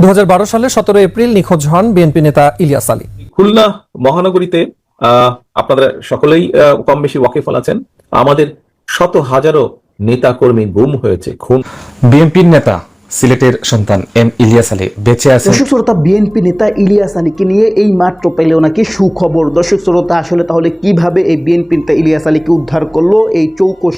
দু হাজার বারো সালে সতেরো এপ্রিল নিখোঁজ হন বিএনপি নেতা ইলিয়াস আলী। খুলনা মহানগরীতে আহ, আপনারা সকলেই আহ, কম বেশি ওয়াকিফল আছেন। আমাদের শত হাজারো নেতা কর্মী গুম হয়েছে। খুন বিএনপির নেতা সিলেটের সন্তান এম ইলিয়াস আলী বেঁচে আছেন। দর্শক শ্রোতা বিএনপি নেতা ইলিয়াস আলীকে নিয়ে এই মাত্র পেলেও নাকি সুখবর। দর্শক শ্রোতা, আসলে তাহলে কীভাবে এই বিএনপি নেতা ইলিয়াস আলীকে উদ্ধার করল এই চৌকস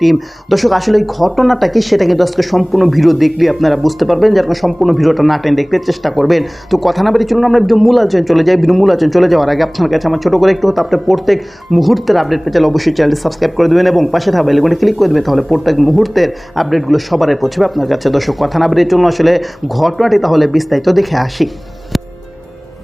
টিম? দর্শক, আসলে এই ঘটনাটা কি সেটা কিন্তু আজকে সম্পূর্ণ ভিডিও দেখলে আপনারা বুঝতে পারবেন। যার সম্পূর্ণ ভিডিওটা না টেনে দেখতে চেষ্টা করবেন। তো কথা না বেরিয়ে চলুন, আমরা ভিডিও মূল আলোচনা চলে যাই। ভিডিও মূল আলোচনা চলে যাওয়ার আগে আপনার কাছে আমার ছোট করে একটু হতো আপনার প্রত্যেক মুহূর্তের আপডেট পেতে চাইলে অবশ্যই চ্যানেলটি সাবস্ক্রাইব করে দেবেন এবং পাশে থাকা বেলগুলো ক্লিক করে দেবেন, তাহলে প্রত্যেক মুহূর্তের আপডেটগুলো সবারই পৌঁছবে আপনার কাছে। দর্শক, কথা না বেরিয়ে চলুন আসলে ঘটনাটি তাহলে বিস্তারিত দেখে আসি।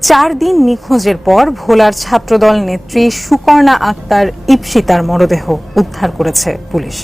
চার দিন নিখোঁজের পর ভোলার ছাত্রদল নেত্রী সুকর্ণা আক্তার ইপসিতার মরদেহ উদ্ধার করেছে পুলিশ।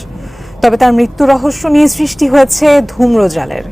তবে তার মৃত্যু রহস্য নিয়ে সৃষ্টি হয়েছে ধূম্রজালের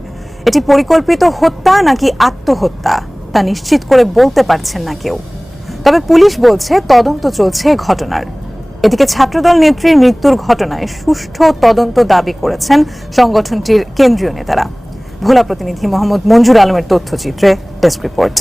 এটি পরিকল্পিত হত্যা নাকি আত্মহত্যা তা নিশ্চিত করে বলতে পারছেন না কেউ। তবে পুলিশ বলছে তদন্ত চলছে ঘটনার। এদিকে ছাত্রদল নেত্রীর মৃত্যুর ঘটনায় সুষ্ঠু তদন্ত দাবি করেছেন সংগঠনটির কেন্দ্রীয় নেতারা। ভোলা প্রতিনিধি মোহাম্মদ মঞ্জুর আলমের তথ্যচিত্রে ডেস্ক রিপোর্ট।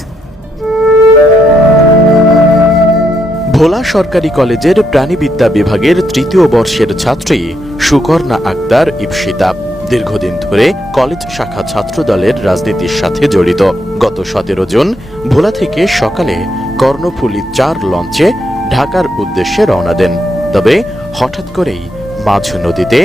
ভোলা সরকারি কলেজের প্রাণীবিদ্যা বিভাগের তৃতীয় বর্ষের ছাত্রী সুকর্ণা আক্তার ইপসিতা দীর্ঘদিন ধরে কলেজ শাখা ছাত্রদলের রাজনীতির সাথে জড়িত। গত সতেরো জন ভোলা থেকে সকালে কর্ণফুলী চার লঞ্চে ঢাকার উদ্দেশ্যে রওনা দেন। তবে হঠাৎ করেই মাঝ নদীতে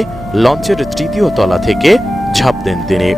লঞ্চের তৃতীয় তলা থেকে ঝাঁপ দেন তিনি।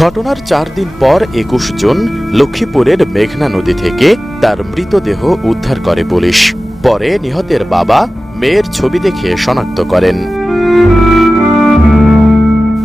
ঘটনার চার দিন পর একুশ জুন লক্ষ্মীপুরের মেঘনা নদী থেকে তার মৃতদেহ উদ্ধার করে পুলিশ। পরে নিহতের বাবা মেয়ের ছবি দেখে শনাক্ত করেন।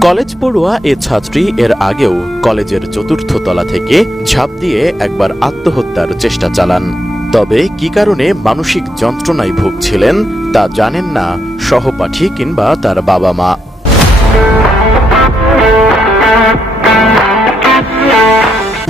কলেজ পড়ুয়া এ ছাত্রী এর আগেও কলেজের চতুর্থ তলা থেকে ঝাঁপ দিয়ে একবার আত্মহত্যার চেষ্টা চালান। তবে কি কারণে মানসিক যন্ত্রণায় ভুগছিলেন তা জানেন না সহপাঠী কিংবা তার বাবা মা।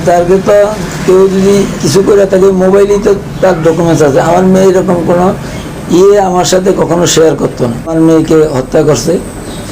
তারকে তো কেউ যদি কিছু করে থাকে মোবাইলেই তো তার ডকুমেন্টস আছে। আমার মেয়ে এরকম কোনো ইয়ে আমার সাথে কখনো শেয়ার করতো না। আমার মেয়েকে হত্যা করছে।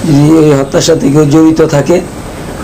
যদি এই হত্যার সাথে কেউ জড়িত থাকে,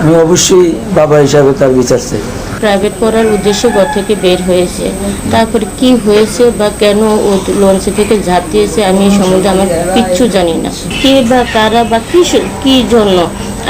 আমি অবশ্যই বাবা হিসাবে তার বিচার চাই। প্রাইভেট পড়ার উদ্দেশ্যে ঘর থেকে বের হয়েছে। তারপরে কি হয়েছে বা কেন ও লঞ্চ থেকে ঝাঁপ দিয়েছে, আমি সম্বন্ধে আমার কিচ্ছু জানি না। কে বা কারা বা কি কি জন্য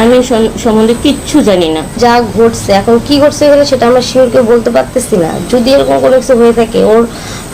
আমি সম্বন্ধে কিচ্ছু জানি না। যা ঘটছে এখন কি ঘটছে এখানে সেটা আমরা শিওরকে বলতে পারতেছি না। যদি এরকম কোনো কিছু হয়ে থাকে ওর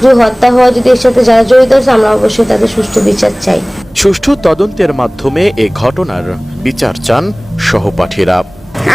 যে হত্যা হওয়া যদি এর সাথে যারা জড়িত আছে আমরা অবশ্যই তাদের সুষ্ঠু বিচার চাই। সুষ্ঠু তদন্তের মাধ্যমে এ ঘটনার বিচার চান সহপাঠীরা।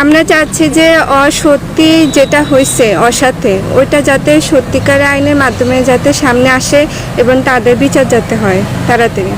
আমরা চাচ্ছি যে অসত্যি যেটা হয়েছে অসাথে সাথে ওইটা যাতে সত্যিকার আইনের মাধ্যমে যাতে সামনে আসে এবং তাদের বিচার যাতে হয় তাড়াতাড়ি।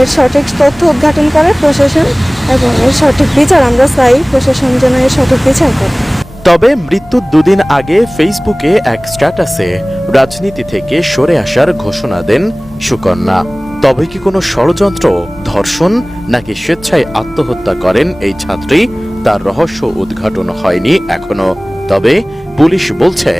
এর সঠিক তথ্য উদ্ঘাটন করে প্রশাসন। এবং এর সঠিক বিচার আমরা চাই প্রশাসন যেন এর সঠিক বিচার করে। তবে মৃত্যুর দুদিন আগে ফেসবুকে এক স্ট্যাটাসে রাজনীতি থেকে সরে আসার ঘোষণা দেন সুকন্যা। তবে কি কোনো ষড়যন্ত্র, ধর্ষণ নাকি স্বেচ্ছায় আত্মহত্যা করেন এই ছাত্রী, তার রহস্য উদ্ঘাটন হয়নি এখনও। তবে পুলিশ বলছে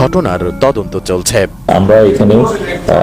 ঘটনার তদন্ত চলছে। আমরা এখানেও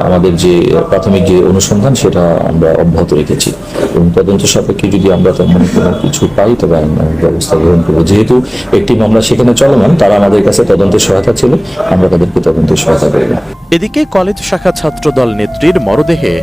আমাদের যে প্রাথমিক যে অনুসন্ধান সেটা আমরা অব্যাহত রেখেছি। এবং তদন্ত সাপেক্ষে যদি আমরা তেমন কোনো কিছু পাই তবে আমরা ব্যবস্থা গ্রহণ করব। যেহেতু একটি মামলা সেখানে চলমান তারা আমাদের কাছে তদন্তের সহায়তা ছিল আমরা তাদেরকে তদন্তের সহায়তা করব। এদিকে কলেজ শাখা ছাত্রদল নেত্রীর মরদেহে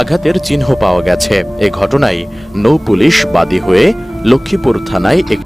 আঘাতের চিহ্ন পাওয়া গেছে। এ ঘটনায় নৌ পুলিশ বাদী হয়ে লক্ষ্মীপুর থানায় এক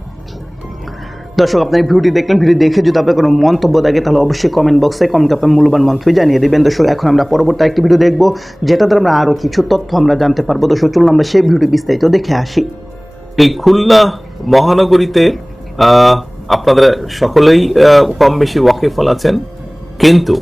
দর্শক, আপনার ভিডিওটি দেখলেন, ভিডিও দেখে যদি আপনার কোনো মন্তব্য থাকে, তাহলে অবশ্যই কমেন্ট বক্সে কমেন্ট আপনার মূল্যবান মন্তব্য জানিয়ে দেবেন। দর্শক, এখন আমরা পরবর্তী একটি ভিডিও দেখব, যেটাতে আমরা আরও কিছু তথ্য আমরা জানতে পারব। দর্শক, চলুন আমরা সেই ভিডিও বিস্তারিত দেখে আসি। এই খুলনা মহানগরীতে আপনারা সকলেই কম বেশি ওয়াকিফল আছেন। কিন্তু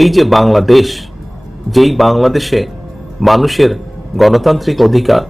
এই যে বাংলাদেশ, যেই বাংলাদেশে মানুষের গণতান্ত্রিক অধিকার,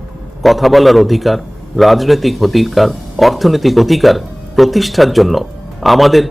কথা বলার অধিকার রাজনৈতিক অধিকার, অর্থনৈতিক অধিকার প্রতিষ্ঠার জন্য আমাদের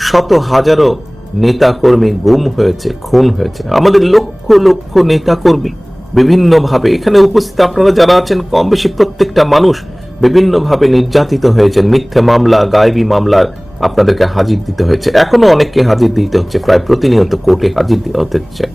শত হাজারো নেতা কর্মী গুম হয়েছে, খুন হয়েছে। আমাদের লক্ষ লক্ষ নেতা কর্মী বিভিন্নভাবে, এখানে উপস্থিত আপনারা যারা আছেন কম বেশি প্রত্যেকটা মানুষ বিভিন্নভাবে নির্যাতিত হয়েছেন মিথ্যে মামলা, গায়েবী মামলার আপনাদেরকে হাজির দিতে হয়েছে। এখনও অনেককে হাজির দিতে হচ্ছে, প্রায় প্রতিনিয়ত কোর্টে হাজির দিতে হচ্ছে।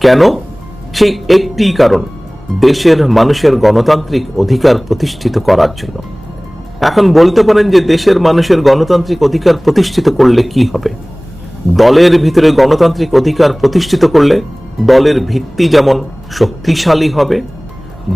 কেন? সেই একটি কারণ। দেশের মানুষের গণতান্ত্রিক অধিকার প্রতিষ্ঠিত করার জন্য। এখন বলতে পারেন যে দেশের মানুষের গণতান্ত্রিক অধিকার প্রতিষ্ঠিত করলে কি হবে? দলের ভিতরে গণতান্ত্রিক অধিকার প্রতিষ্ঠিত করলে দলের ভিত্তি যেমন শক্তিশালী হবে,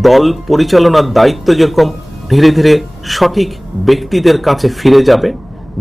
দল পরিচালনার দায়িত্ব যেরকম ধীরে ধীরে সঠিক ব্যক্তিদের কাছে ফিরে যাবে,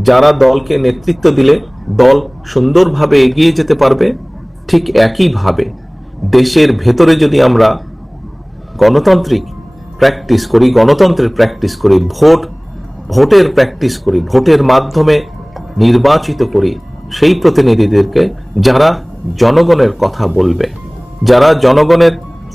যারা দলকে নেতৃত্ব দিলে দল সুন্দরভাবে এগিয়ে যেতে পারবে, ঠিক একইভাবে দেশের ভেতরে যদি আমরা গণতান্ত্রিক প্র্যাকটিস করি, গণতন্ত্রের প্র্যাকটিস করি, ভোট, ভোটের প্র্যাকটিস করি, ভোটের মাধ্যমে নির্বাচিত করি, সেই প্রতিনিধিদেরকে যারা জনগণের কথা বলবে, যারা জনগণের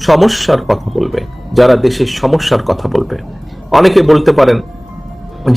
সমস্যার কথা বলবে, যারা দেশের সমস্যার কথা বলবে। অনেকে বলতে পারেন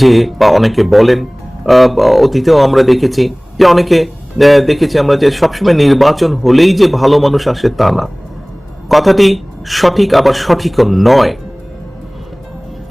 যে, বা অনেকে বলেন অতীতেও আমরা দেখেছি যে, অনেকে দেখেছি আমরা যে সবসময় নির্বাচন হলেই যে ভালো মানুষ আসে তা না। কথাটি সঠিক, আবার সঠিকও নয়।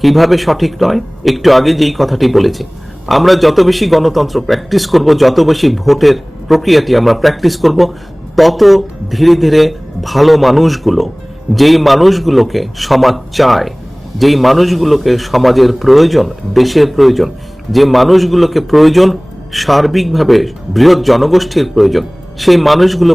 কীভাবে সঠিক নয়? একটু আগে যেই কথাটি বলেছি। আমরা যত বেশি গণতন্ত্র প্র্যাকটিস করব, যত বেশি ভোটের প্রক্রিয়াটি আমরা প্র্যাকটিস করব, তত ধীরে ধীরে ভালো মানুষগুলো, যেই মানুষগুলোকে সমাজ চায়, যেই মানুষগুলোকে সমাজের প্রয়োজন, দেশের প্রয়োজন, যে মানুষগুলোকে প্রয়োজন সার্বিকভাবে বৃহৎ জনগোষ্ঠীর প্রয়োজন সেই মানুষগুলো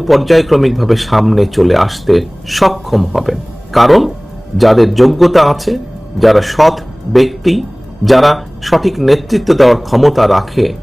পর্যায়ক্রমিকভাবে সামনে চলে আসতে সক্ষম হবেন। কারণ যাদের যোগ্যতা আছে, যারা সৎ ব্যক্তি, যারা সঠিক নেতৃত্ব দেওয়ার ক্ষমতা রাখে,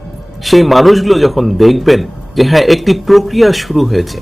সেই মানুষগুলো যখন দেখবেন যে হ্যাঁ একটি প্রক্রিয়া শুরু হয়েছে,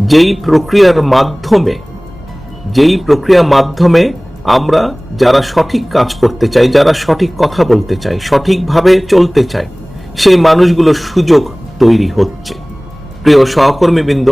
যেই প্রক্রিয়ার মাধ্যমে, যেই প্রক্রিয়ার মাধ্যমে আমরা যারা সঠিক কাজ করতে চাই, যারা সঠিক কথা বলতে চাই, সঠিকভাবে চলতে চাই, সেই মানুষগুলোর সুযোগ তৈরি হচ্ছে। প্রিয় সহকর্মীবৃন্দ,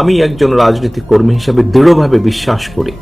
আমি একজন রাজনীতি কর্মী হিসেবে দৃঢ়ভাবে বিশ্বাস করি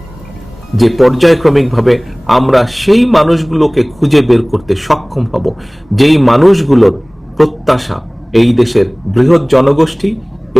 যে পর্যায়ক্রমিকভাবে আমরা সেই মানুষগুলোকে খুঁজে বের করতে সক্ষম হব, যেই মানুষগুলোর প্রত্যাশা এই দেশের বৃহৎ জনগোষ্ঠী,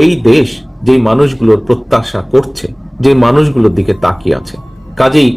এই দেশ যেই মানুষগুলোর প্রত্যাশা করছে, যে মানুষগুলোর দিকে তাকিয়ে আছে। কাজেই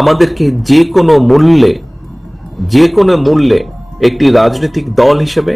আমাদেরকে যে কোনো মূল্যে, যে কোনো মূল্যে একটি রাজনৈতিক দল হিসেবে,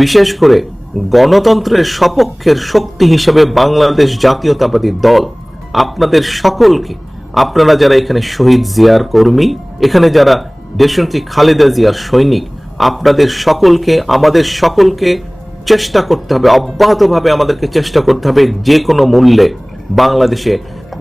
বিশেষ করে গণতন্ত্রের সপক্ষের শক্তি হিসেবে বাংলাদেশ জাতীয়তাবাদী দল। আপনাদের সকলকে, আপনারা যারা এখানে শহীদ জিয়ার কর্মী, এখানে যারা দেশনেত্রী খালেদা জিয়ার সৈনিক, আপনাদের সকলকে, আমাদের সকলকে চেষ্টা করতে হবে, অব্যাহতভাবে আমাদেরকে চেষ্টা করতে হবে যে কোনো মূল্যে বাংলাদেশে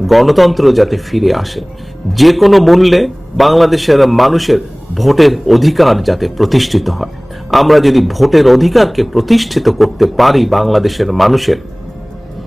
গণতন্ত্র যাতে ফিরে আসে। যে কোনো মূল্যে বাংলাদেশের মানুষের ভোটের অধিকার যাতে প্রতিষ্ঠিত হয়। আমরা যদি ভোটের অধিকারকে প্রতিষ্ঠিত করতে পারি বাংলাদেশের মানুষের,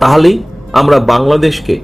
তাহলেই আমরা বাংলাদেশকে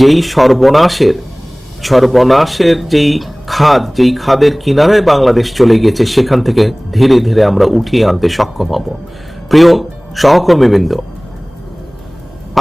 যেই সর্বনাশের সর্বনাশের যেই খাদ, যেই খাদের কিনারায় বাংলাদেশ চলে গেছে, সেখান থেকে ধীরে ধীরে আমরা উঠিয়ে আনতে সক্ষম হব। প্রিয় সহকর্মীবৃন্দ,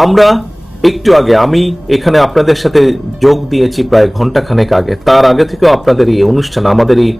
আমরা একটু আগে আমি এখানে আপনাদের সাথে যোগ দিয়েছি প্রায় ঘণ্টা খানেক আগে। তার আগে থেকেও আপনাদের এই অনুষ্ঠান, আমাদের এই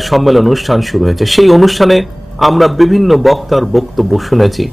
সম্মেলন অনুষ্ঠান শুরু হয়েছে। সেই অনুষ্ঠানে আমরা বিভিন্ন বক্তার বক্তব্য শুনেছি।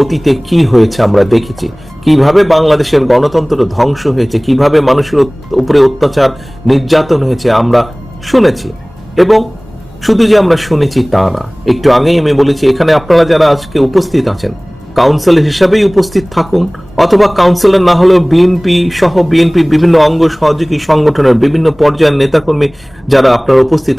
অতীতে কি হয়েছে আমরা দেখেছি। কীভাবে বাংলাদেশের গণতন্ত্র ধ্বংস হয়েছে, কীভাবে মানুষের উপরে অত্যাচার নির্যাতন হয়েছে আমরা শুনেছি। এবং শুধু যে আমরা শুনেছি তা না, একটু আগেই আমি বলেছি, এখানে আপনারা যারা আজকে উপস্থিত আছেন কাউন্সিলর হিসাবেই উপস্থিত থাকুন, অথবা কাউন্সিলর না হলেও বিএনপি সহ বিএনপি বিভিন্ন অঙ্গ সহযোগী সংগঠনের বিভিন্ন পর্যায়ের নেতাকর্মী যারা আপনারা উপস্থিত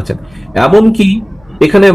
আছেন। এমনকি এখানে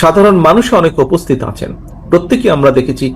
সাধারণ মানুষ অনেক উপস্থিত আছেন। প্রত্যেকে আমরা দেখেছি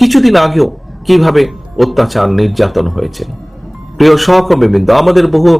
কিছুদিন আগেও কীভাবে অত্যাচার নির্যাতন হয়েছে। প্রিয় সহকর্মীবৃন্দ, আমাদের বহু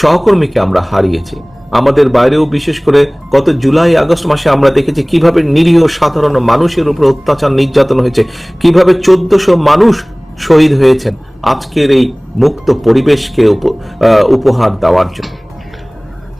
সহকর্মীকে আমরা হারিয়েছি। আমাদের বাইরেও বিশেষ করে গত জুলাই, আগস্ট মাসে আমরা দেখেছি কীভাবে নিরীহ সাধারণ মানুষের উপর অত্যাচার নির্যাতন হয়েছে, কীভাবে চোদ্দশো মানুষ শহীদ হয়েছেন। আজকের এই মুক্ত পরিবেশকে উপহার দেওয়ার জন্য।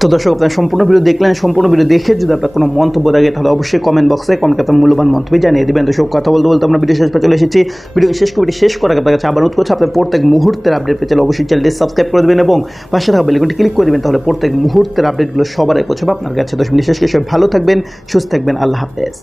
তো দর্শক, আপনার সম্পূর্ণ ভিডিও দেখলেন, সম্পূর্ণ ভিডিও দেখে যদি আপনার কোনো মন্তব্য থাকে, তাহলে অবশ্যই কমেন্ট বক্সে কমেন্ট আপনার মূল্যবান মন্তব্য জানিয়ে দেবেন। দর্শক, কথা বলতে বলতে আমরা ভিডিও শেষ পর্যন্ত চলে এসেছি। ভিডিও শেষ করে শেষ করার আপনার কাছে আবার অনুরোধ করছি আপনার প্রত্যেক মুহূর্তের আপডেট পেয়ে চলে অবশ্যই চ্যানেলটি সাবস্ক্রাইব করে দেবেন এবং পাশে থাকা বেলিকনটি ক্লিক করে দেবেন, তাহলে প্রত্যেক মুহূর্তের আপডেটগুলো সবার পৌঁছাবে আপনার কাছে। দশ মিনিট শেষ ভালো থাকবেন, সুস্থ থাকবেন, আল্লাহ হাফেজ।